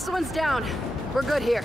Last one's down. We're good here.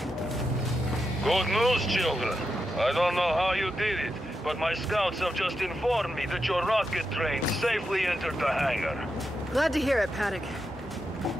Good news, children. I don't know how you did it, but my scouts have just informed me that your rocket train safely entered the hangar. Glad to hear it, Paddock.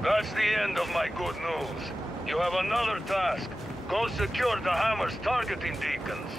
That's the end of my good news. You have another task. Go secure the Hammer's targeting beacons.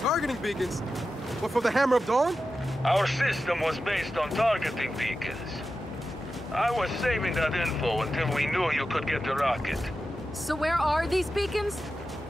Targeting beacons? What, for the Hammer of Dawn? Our system was based on targeting beacons. I was saving that info until we knew you could get the rocket. So where are these beacons?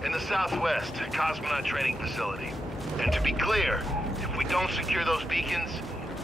In the southwest, Cosmonaut Training Facility. And to be clear, if we don't secure those beacons,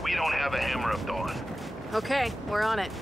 we don't have a Hammer of Dawn. Okay, we're on it.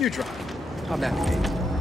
You drive. I'll navigate.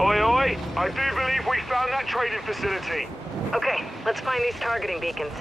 Oi, oi! I do believe we found that trading facility. Okay, let's find these targeting beacons.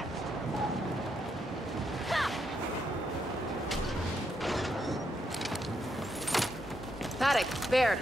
Paddock, Baird.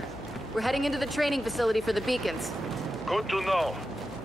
We're heading into the training facility for the beacons. Good to know.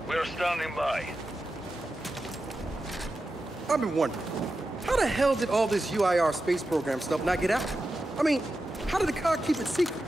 We're standing by. I've been wondering, how the hell did all this UIR space program stuff not get out? I mean, how did the COG keep it secret?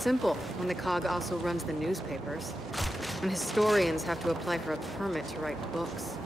Simple, when the COG also runs the newspapers. And historians have to apply for a permit to write books.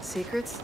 Secrets?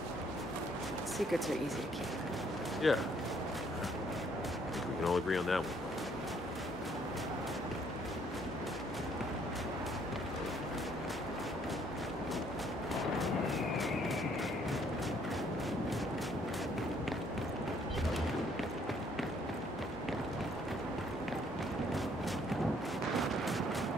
Secrets are easy to keep. Yeah. I think we can all agree on that one.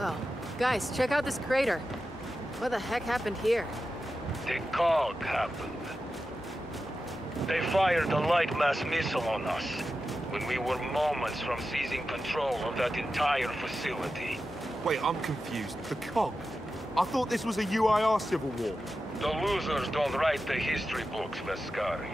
Well, guys, check out this crater. What the heck happened here? The COG happened. They fired a Lightmass missile on us when we were moments from seizing control of that entire facility. Wait, I'm confused. The COG? I thought this was a UIR civil war. The losers don't write the history books, Vescari.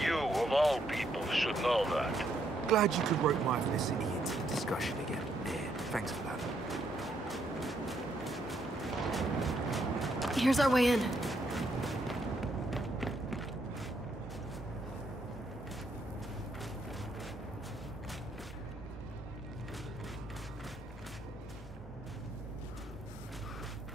You, of all people, should know that. Glad you could rope my ethnicity into the discussion again. Yeah, thanks for that. Here's our way in.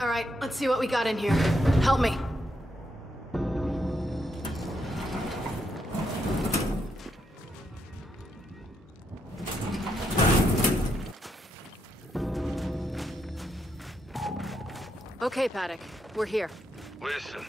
All right, let's see what we got in here. Help me. Okay, Paddock. We're here. Listen,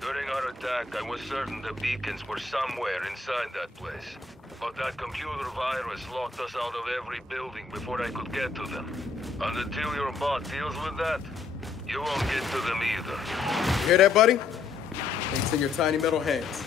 during our attack, I was certain the beacons were somewhere inside that place. But that computer virus locked us out of every building before I could get to them. And until your bot deals with that, you won't get to them either. You hear that, buddy? It's in your tiny metal hands.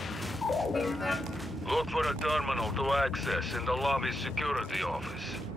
Look for a terminal to access in the lobby security office.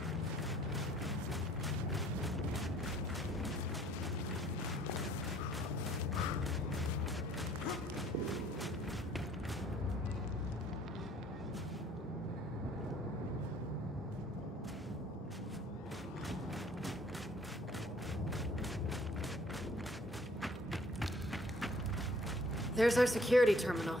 There's our security terminal.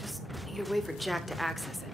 Just need a way for Jack to access it.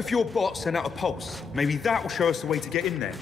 If your bot sent out a pulse? Maybe that will show us the way to get in there.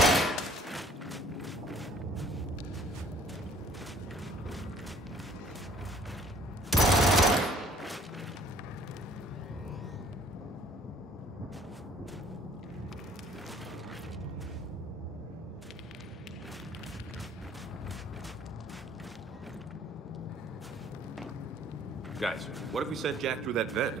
Guys, what if we sent Jack through that vent?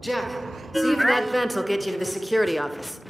Jack, see if vent will get you to the security office.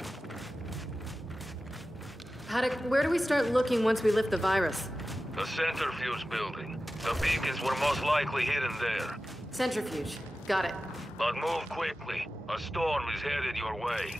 Paddock, where do we start looking once we lift the virus? The centrifuge building. The beacons were most likely hidden there. Centrifuge. Got it. But move quickly. A storm is headed your way.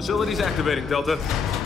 Facility's activating, Delta.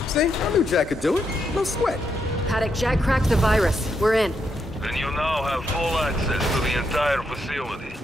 See, I knew Jack could do it. No sweat. Paddock, Jack cracked the virus. We're in. Then you now have full access to the entire facility.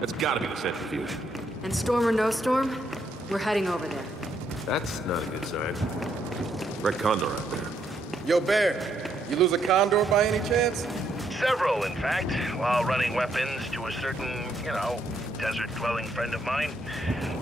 That's gotta be the centrifuge. And storm or no storm, we're heading over there. That's not a good sign. Red Condor out there. Yo, Baird, you lose a condor by any chance? Several, in fact, while running weapons to a certain, you know, desert-dwelling friend of mine.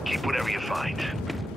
Keep whatever you find.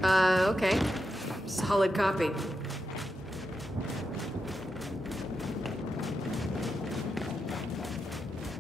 Uh, okay. Solid copy.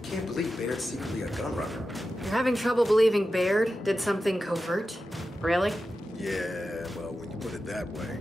Can't believe Baird's secretly a gun runner. You're having trouble believing Baird did something covert? Really? Yeah, well, when you put it that way.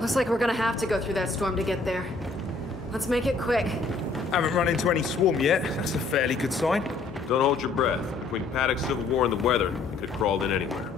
Looks like we're gonna have to go through that storm to get there. Let's make it quick. Haven't run into any swarm yet. That's a fairly good sign. Don't hold your breath. Between Paddock's civil war and the weather, it could crawl in anywhere.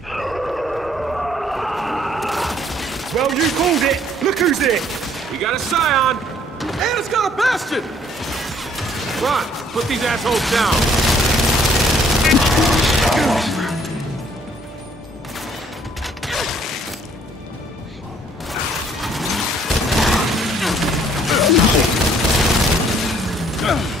Ugh.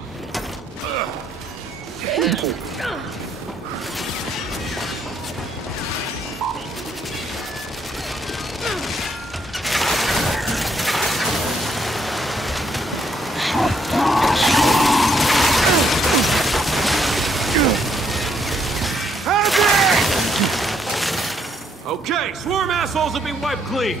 Swarm assholes have been wiped clean.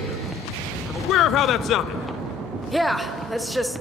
I'm aware of how that sounded. Yeah, let's just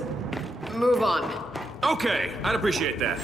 move on. Okay, I'd appreciate that.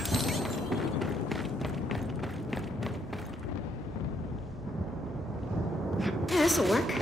Yeah, this'll work.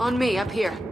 On me, up here.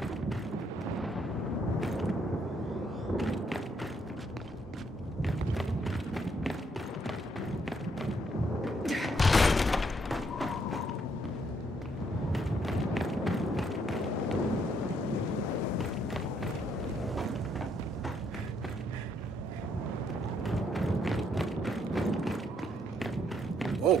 Whoa,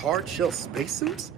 hard shell spacesuits?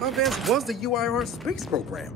How advanced was the UIR space program?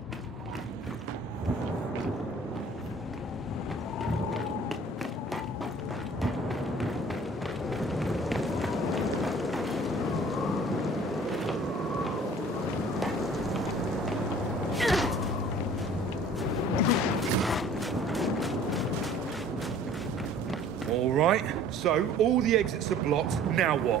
All right, so all the exits are blocked. Now what?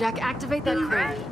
Jack, activate that crane.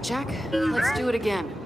Right, Jack, let's do it again.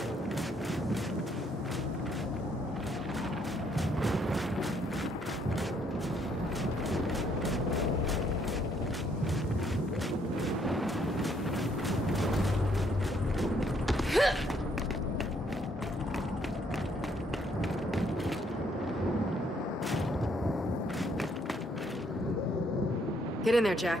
Get in there, Jack.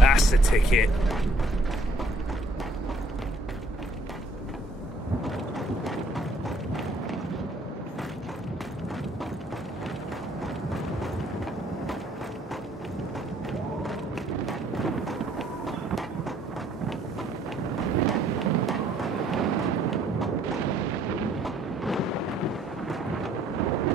That's the ticket.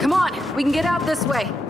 Come on, we can get out this way.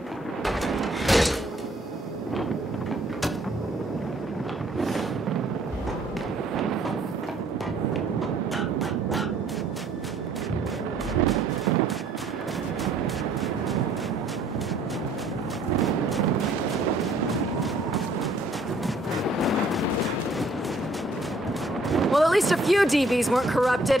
DBs weren't corrupted.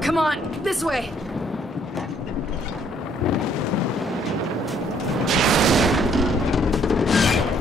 Come on, this way.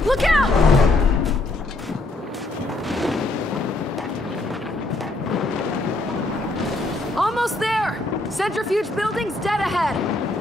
Look out! Almost there! Centrifuge building's dead ahead!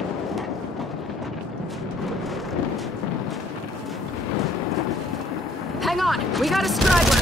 Hang on, we got a straggler.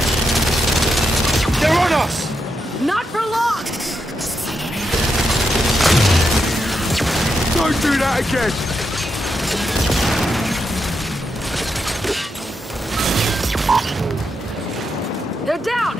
They're on us! Not for long! Don't do that again! They're down!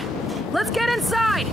Let's get inside!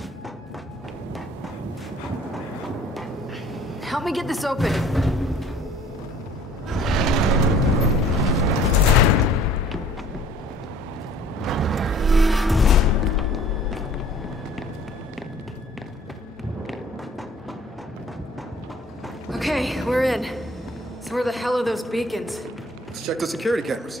Beacons? Let's check the security cameras.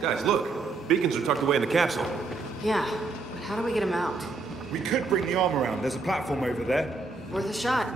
Guys, look. Beacons are tucked away in the capsule. Yeah, but how do we get them out? We could bring the arm around. There's a platform over there. Worth a shot.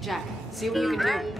Jack, see what you can do.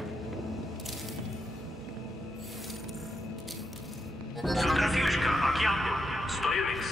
Центрофьюжка, океан, 100 юникс.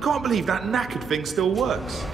Can't believe that knackered thing still works.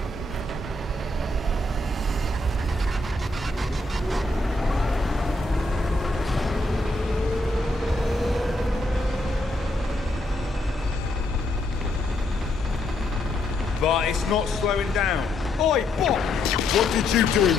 Not slowing down. Oi, Bob! What did you do?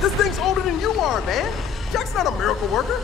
This thing's older than you are, man! Jack's not a miracle worker!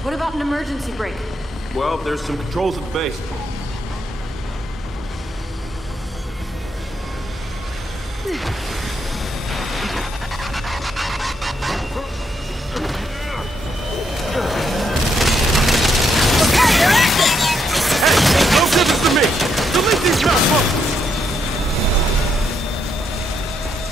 What about an emergency brake? Well, there's some controls at the base.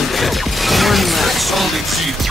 Gotcha!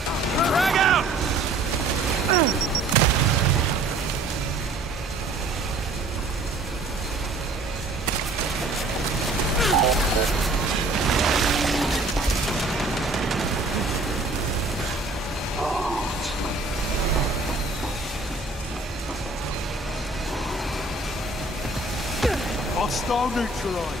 Hostile neutralized.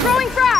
Throwing frag!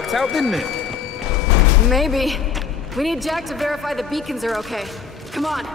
Worked out, didn't it? Maybe. We need Jack to verify the beacons are okay. Come on.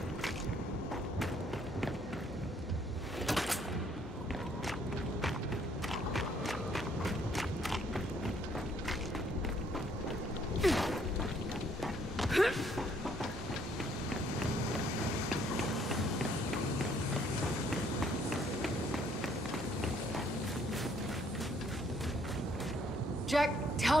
Jack, tell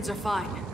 me the beacons are fine.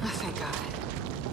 Oh, thank God.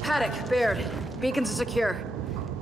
Paddock, Baird, beacons are secure.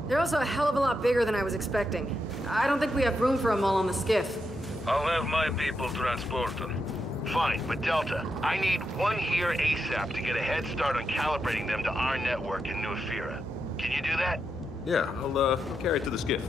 They're also a hell of a lot bigger than I was expecting. I don't think we have room for them all on the skiff. I'll have my people transport them. Fine, but Delta, I need one here ASAP to get a head start on calibrating them to our network in New Ephyra. Can you do that? Yeah, I'll, uh, carry it to the skiff.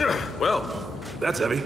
Well, that's heavy.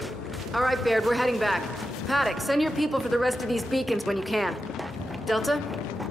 All right, Baird, we're heading back. Paddock, send your people for the rest of these beacons when you can. Delta,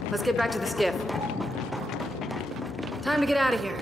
let's get back to the skiff. Time to get out of here.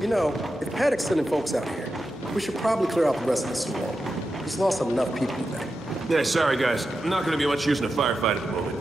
You know, if Paddock's sending folks out here, we should probably clear out the rest of the swarm. He's lost enough people today. Yeah, sorry, guys. I'm not gonna be much use in a firefight at the moment.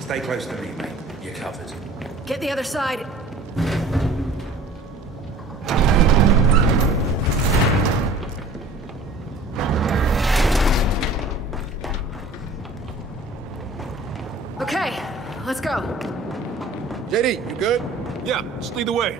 Stay close to me, mate. You're covered. Get the other side. good? Yeah, just lead the way.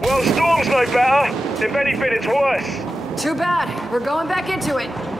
Well, storm's no better. If anything, it's worse. Too bad. We're going back into it.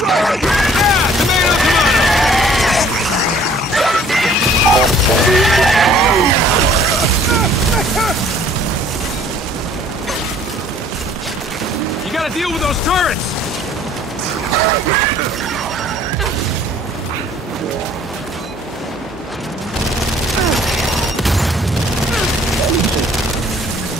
Sorry.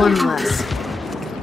One less.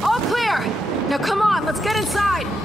All clear! Now come on, let's get inside!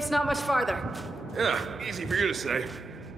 Okay, not much farther. Yeah, easy for you to say.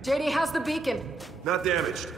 JD, how's the beacon? Not damaged.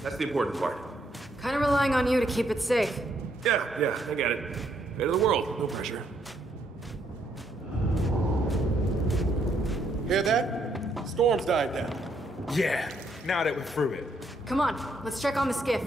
That's the important part. Kinda relying on you to keep it safe. Yeah, yeah, I get it. Fate of the world, no pressure. Hear that? Storm's died down. Yeah, now that we're through it. Come on, let's check on the skiff.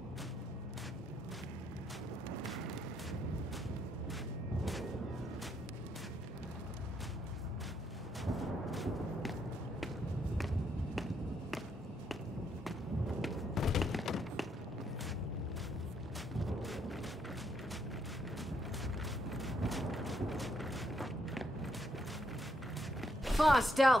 Foss, Del.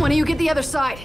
When do you get the other side?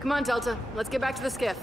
Come on, Delta. Let's get back to the skiff.